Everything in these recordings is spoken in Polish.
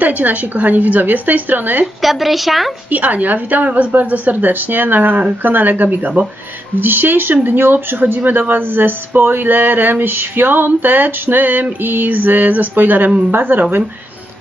Witajcie nasi kochani widzowie, z tej strony Gabrysia? i Ania. Witamy Was bardzo serdecznie na kanale Gabi Gabo. W dzisiejszym dniu przychodzimy do Was ze spoilerem świątecznym i z, ze spoilerem bazarowym.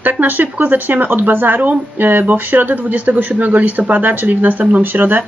Tak na szybko zaczniemy od bazaru, e, bo w środę 27 listopada, czyli w następną środę,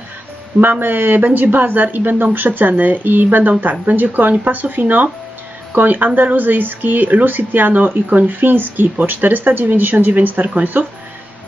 mamy, będzie bazar i będą przeceny. I będą tak, będzie koń Pasofino, koń andaluzyjski, Lusitiano i koń fiński po 499 starkońców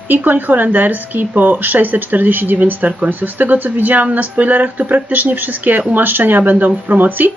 i koń holenderski po 649 starkońców. Z tego co widziałam na spoilerach, to praktycznie wszystkie umaszczenia będą w promocji.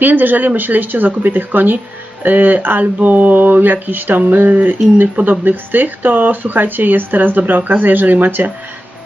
Więc jeżeli myśleliście o zakupie tych koni y, albo jakichś tam y, innych podobnych z tych, to słuchajcie, jest teraz dobra okazja, jeżeli macie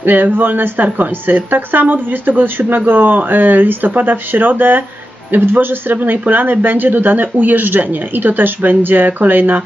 y, wolne starkońsy. Tak samo 27 y, listopada w środę w dworze Srebrnej Polany będzie dodane ujeżdżenie i to też będzie kolejna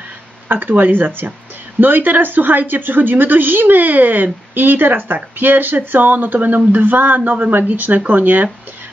aktualizacja. No i teraz słuchajcie, przechodzimy do zimy. I teraz tak, pierwsze co, no to będą dwa nowe magiczne konie.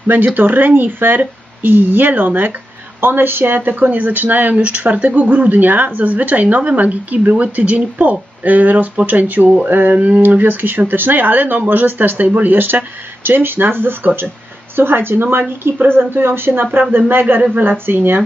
Będzie to Renifer i Jelonek. One się, te konie zaczynają już 4 grudnia. Zazwyczaj nowe magiki były tydzień po y, rozpoczęciu ym, wioski świątecznej, ale no może Star Stable jeszcze czymś nas zaskoczy. Słuchajcie, no magiki prezentują się naprawdę mega rewelacyjnie.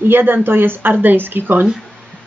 Jeden to jest ardeński koń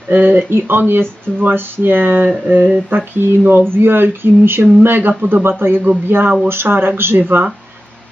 yy, i on jest właśnie yy, taki no wielki, mi się mega podoba ta jego biało-szara grzywa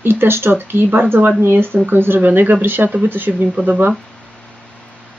i te szczotki. Bardzo ładnie jest ten koń zrobiony. Gabrysia, tobie co się w nim podoba?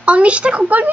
On mi się tak ogólnie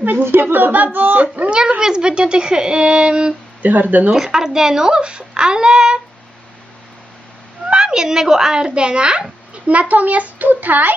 niezbyt Nie podoba, podoba bo nie lubię zbytnio tych, ym, Tych Ardenów? tych Ardenów, ale jednego Ardena. Natomiast tutaj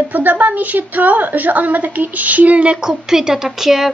y, podoba mi się to, że on ma takie silne kopyta, takie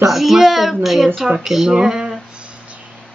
Tak, masywne wielkie jest takie. takie, no.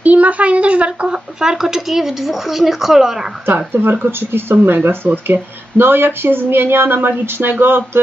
I ma fajne też warko, warkoczyki w dwóch różnych kolorach. Tak, te warkoczyki są mega słodkie. No, jak się zmienia na magicznego, to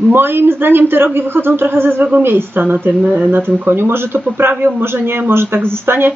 moim zdaniem te rogi wychodzą trochę ze złego miejsca na tym, na tym koniu. Może to poprawią, może nie, może tak zostanie.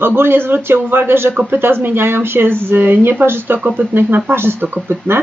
Ogólnie zwróćcie uwagę, że kopyta zmieniają się z nieparzystokopytnych na parzystokopytne,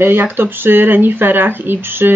e, jak to przy reniferach i przy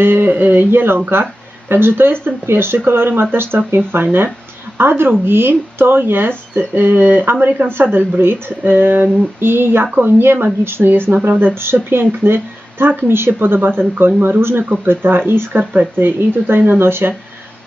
e, jelonkach. Także to jest ten pierwszy, kolory ma też całkiem fajne. A drugi to jest American Saddle Breed i jako niemagiczny jest naprawdę przepiękny. Tak mi się podoba ten koń, ma różne kopyta i skarpety i tutaj na nosie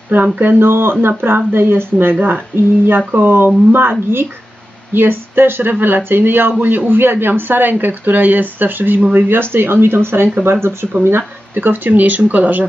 plamkę, no naprawdę jest mega i jako magik jest też rewelacyjny. Ja ogólnie uwielbiam sarenkę, która jest zawsze w zimowej wiosce i on mi tą sarenkę bardzo przypomina, tylko w ciemniejszym kolorze.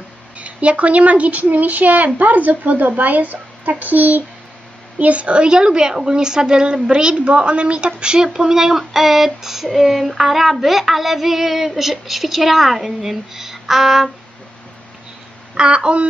jako niemagiczny mi się bardzo podoba. Jest taki. Jest, ja lubię ogólnie saddle breed, bo one mi tak przypominają e, t, Araby, ale w ży- świecie realnym. A, a on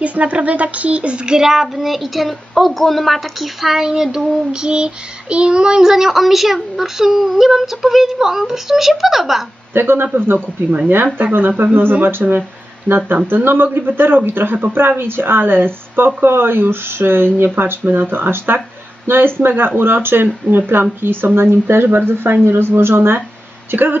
jest naprawdę taki zgrabny i ten ogon ma taki fajny, długi i moim zdaniem on mi się po prostu nie mam co powiedzieć, bo on po prostu mi się podoba. Tego na pewno kupimy, nie? Tego na pewno Mhm. zobaczymy nad tamten. No mogliby te rogi trochę poprawić, ale spoko, już y, nie patrzmy na to aż tak. No jest mega uroczy, y, plamki są na nim też bardzo fajnie rozłożone. Ciekawe,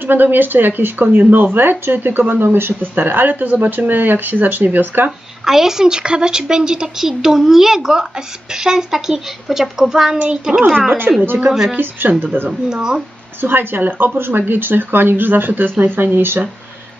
czy będą jeszcze jakieś konie nowe, czy tylko będą jeszcze te stare, ale to zobaczymy jak się zacznie wioska. A ja jestem ciekawa, czy będzie taki do niego sprzęt taki pociapkowany i tak no, dalej. zobaczymy, ciekawe może- jaki sprzęt dodadzą. No. Słuchajcie, ale oprócz magicznych koni, że zawsze to jest najfajniejsze,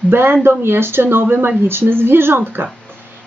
będą jeszcze nowe magiczne zwierzątka.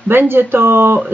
Będzie to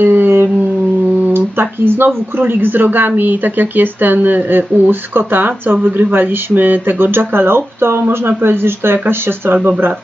taki znowu królik z rogami, tak jak jest ten y, u Scotta, co wygrywaliśmy tego Jackalope, to można powiedzieć, że to jakaś siostra albo brat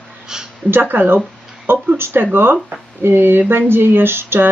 Jackalope. Oprócz tego y, będzie jeszcze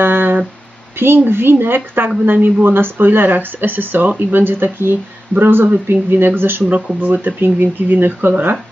pingwinek, tak bynajmniej było na spoilerach z SSO i będzie taki brązowy pingwinek. W zeszłym roku były te pingwinki w innych kolorach.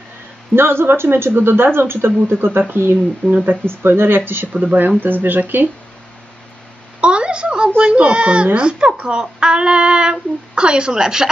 No, zobaczymy, czy go dodadzą, czy to był tylko taki, no, taki spoiler. Jak Ci się podobają te zwierzaki? One są ogólnie Spoko, nie? spoko, ale konie są lepsze.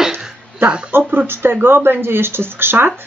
Tak, oprócz tego będzie jeszcze skrzat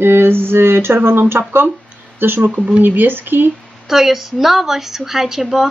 y, z czerwoną czapką. W zeszłym roku był niebieski. To jest nowość, słuchajcie, bo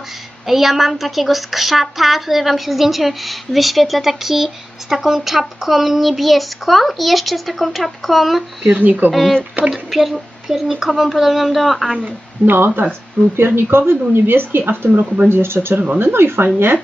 ja mam takiego skrzata, tutaj wam się zdjęcie wyświetlę, taki z taką czapką niebieską i jeszcze z taką czapką Piernikową. e, pod, pier, piernikową podobną do Ani. No tak, był piernikowy, był niebieski, a w tym roku będzie jeszcze czerwony. No i fajnie.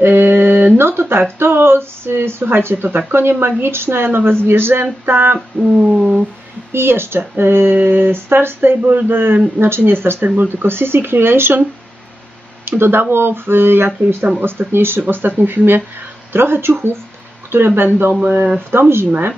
Yy, No to tak, to s- słuchajcie, to tak, konie magiczne, nowe zwierzęta mm, i jeszcze yy, Star Stable, yy, znaczy nie Star Stable, tylko CC Creation dodało w jakimś tam ostatniejszym, ostatnim filmie trochę ciuchów, które będą e, w tą zimę.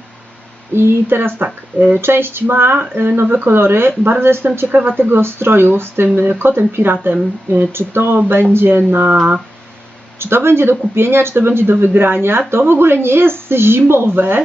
I teraz tak, e, część ma e, nowe kolory. Bardzo jestem ciekawa tego stroju z tym kotem piratem. Czy to będzie na. Czy to będzie do kupienia, czy to będzie do wygrania? To w ogóle nie jest zimowe.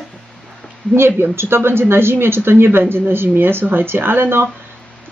Nie wiem, czy to będzie na zimie, czy to nie będzie na zimie, słuchajcie, ale no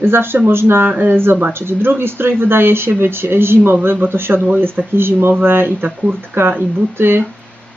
zawsze można e, zobaczyć. Drugi strój wydaje się być zimowy, bo to siodło jest takie zimowe i ta kurtka i buty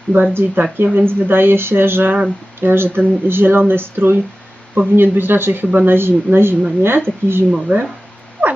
bardziej takie, więc wydaje się, że, że ten zielony strój powinien być raczej chyba na, zim, na zimę, nie? Taki zimowy.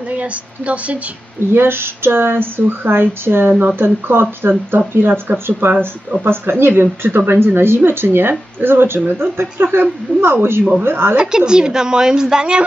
Jest dosyć. Jeszcze słuchajcie, no ten kot, ten, ta piracka przypas, opaska, nie wiem czy to będzie na zimę czy nie. Zobaczymy. To tak trochę mało zimowy, ale Takie kto wie. dziwne moim zdaniem.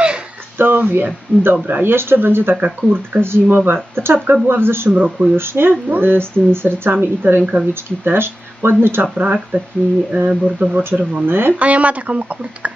Kto wie. Dobra, jeszcze będzie taka kurtka zimowa. Ta czapka była w zeszłym roku już, nie? No. Y, Z tymi sercami i te rękawiczki też. Ładny czaprak, taki e, bordowo-czerwony. A ja ma taką kurtkę.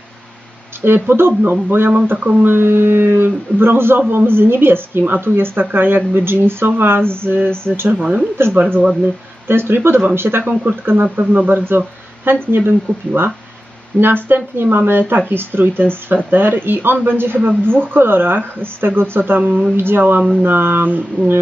Y, Podobną, bo ja mam taką y, brązową z niebieskim, a tu jest taka jakby jeansowa z, z czerwonym. Też bardzo ładny ten strój. Podoba mi się. Taką kurtkę na pewno bardzo chętnie bym kupiła. Następnie mamy taki strój, ten sweter i on będzie chyba w dwóch kolorach, z tego co tam widziałam na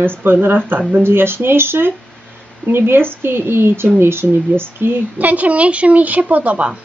y, spoilerach. Tak, będzie jaśniejszy niebieski i ciemniejszy niebieski. Ten ciemniejszy mi się podoba.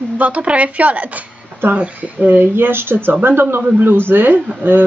Bo to prawie fiolet. Tak, y, jeszcze co? Będą nowe bluzy y,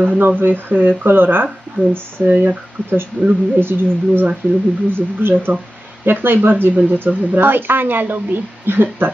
w nowych y, kolorach, więc jak ktoś lubi jeździć w bluzach i lubi bluzy w grze, to jak najbardziej będzie co wybrać. Oj, Ania lubi. Tak.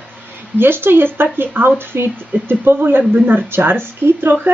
Jeszcze jest taki outfit typowo jakby narciarski trochę.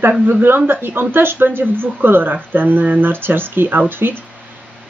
Tak wygląda i on też będzie w dwóch kolorach ten narciarski outfit.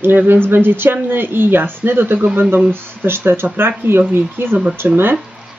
Więc będzie ciemny i jasny. Do tego będą też te czapraki i owiki. Zobaczymy.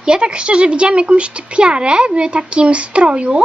Ja tak szczerze widziałam jakąś typiarę w takim stroju,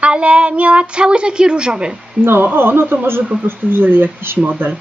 ale miała cały taki różowy. No, o, no to może po prostu wzięli jakiś model.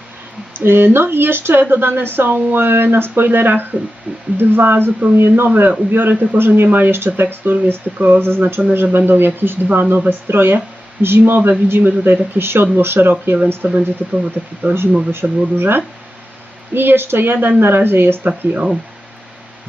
Y, No i jeszcze dodane są e, na spoilerach dwa zupełnie nowe ubiory, tylko że nie ma jeszcze tekstur, jest tylko zaznaczone, że będą jakieś dwa nowe stroje. Zimowe widzimy tutaj takie siodło szerokie, więc to będzie typowo takie to zimowe siodło duże. I jeszcze jeden na razie jest taki o.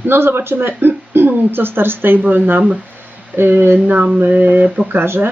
No zobaczymy, co Star Stable nam, y, nam y, pokaże.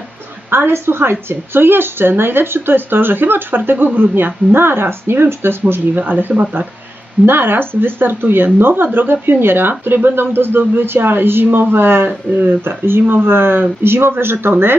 Ale słuchajcie, co jeszcze? Najlepsze to jest to, że chyba 4 grudnia naraz, nie wiem czy to jest możliwe, ale chyba tak, naraz wystartuje nowa droga pioniera, w której będą do zdobycia zimowe, y, tak, zimowe, zimowe żetony,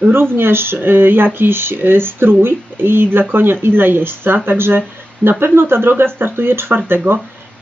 również jakiś strój i dla konia i dla jeźdźca, także na pewno ta droga startuje 4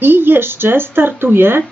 i jeszcze startuje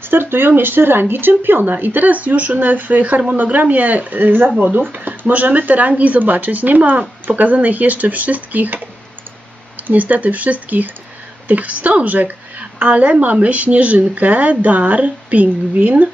startują jeszcze rangi czempiona. I teraz już w harmonogramie y, zawodów możemy te rangi zobaczyć. Nie ma pokazanych jeszcze wszystkich, niestety wszystkich tych wstążek, ale mamy śnieżynkę, dar, pingwin,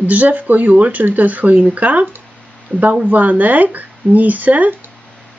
drzewko Jul, czyli to jest choinka, bałwanek, nisę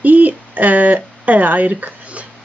i e, Eirk.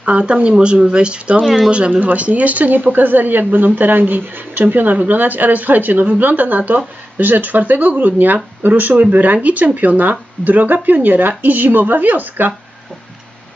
A tam nie możemy wejść w to, Nie, nie, możemy. właśnie. Jeszcze nie pokazali, jak będą te rangi czempiona wyglądać, ale słuchajcie, no wygląda na to, że 4 grudnia ruszyłyby rangi czempiona, droga pioniera i zimowa wioska.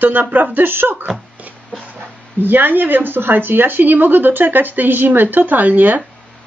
To naprawdę szok. Ja nie wiem, słuchajcie, ja się nie mogę doczekać tej zimy totalnie.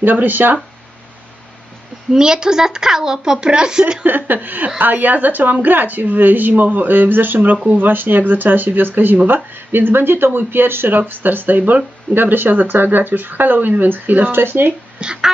Gabrysia? Mnie to zatkało po prostu. A ja zaczęłam grać w, zimowo, w zeszłym roku, właśnie jak zaczęła się wioska zimowa, więc będzie to mój pierwszy rok w Star Stable. Gabrysia zaczęła grać już w Halloween, więc chwilę No. wcześniej.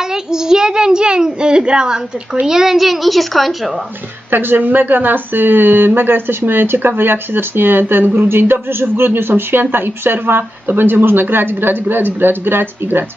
Ale jeden dzień y, grałam tylko. Jeden dzień i się skończyło. Także mega nas, y, mega jesteśmy ciekawe jak się zacznie ten grudzień. Dobrze, że w grudniu są święta i przerwa, to będzie można grać, grać, grać, grać, grać i grać.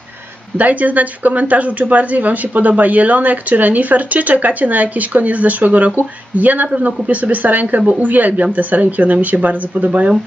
Dajcie znać w komentarzu, czy bardziej Wam się podoba Jelonek, czy Renifer, czy czekacie na jakiś koniec zeszłego roku. Ja na pewno kupię sobie sarenkę, bo uwielbiam te sarenki, one mi się bardzo podobają.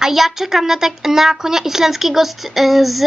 A ja czekam na, tak, na konia islandzkiego z, z,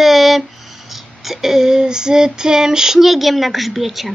z tym śniegiem na grzbiecie.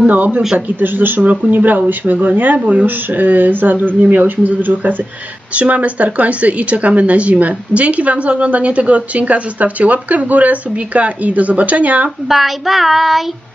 No, był taki też w zeszłym roku, nie brałyśmy go, nie? Bo już y, za dużo, nie miałyśmy za dużo kasy. Trzymamy Starkońsy i czekamy na zimę. Dzięki Wam za oglądanie tego odcinka. Zostawcie łapkę w górę, subika i do zobaczenia. Bye bye!